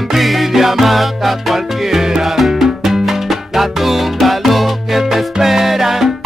La envidia mata a cualquiera. La tumba lo que te espera.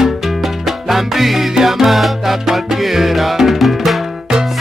La envidia mata a cualquiera.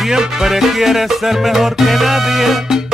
Siempre quieres ser mejor que nadie.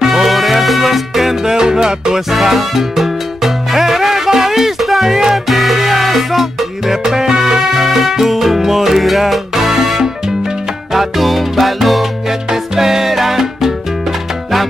Por eso es que en deuda tú estás. Eres egoísta y envidioso. Y depende tú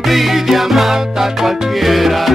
La envidia mata a cualquiera.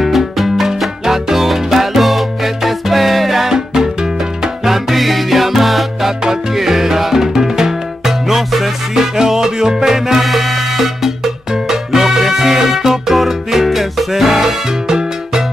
La tumba lo que te espera. La envidia mata a cualquiera. No sé si te odio pena. Lo que siento por ti que será.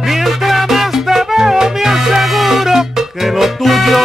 Mientras más te veo me aseguro que lo tuyo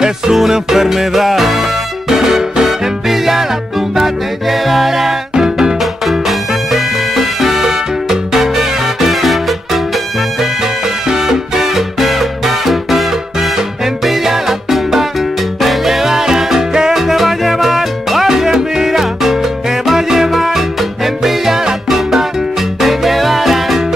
es una enfermedad.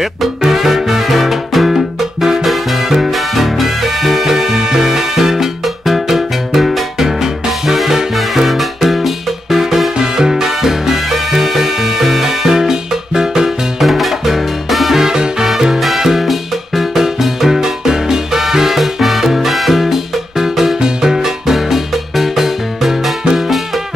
Yep.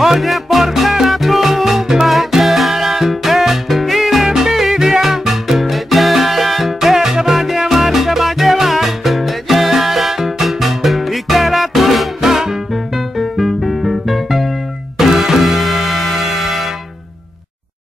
Olhe por